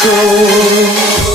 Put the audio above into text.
control